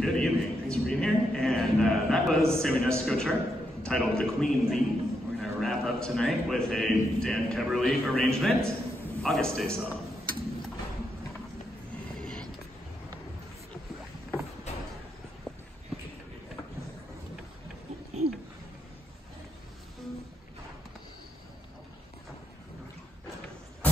Good evening. Thanks for being here. And uh, that was Sammy Nestico chart titled The Queen Bee. We're going to wrap up tonight with a Dan Keberly arrangement, August Day song.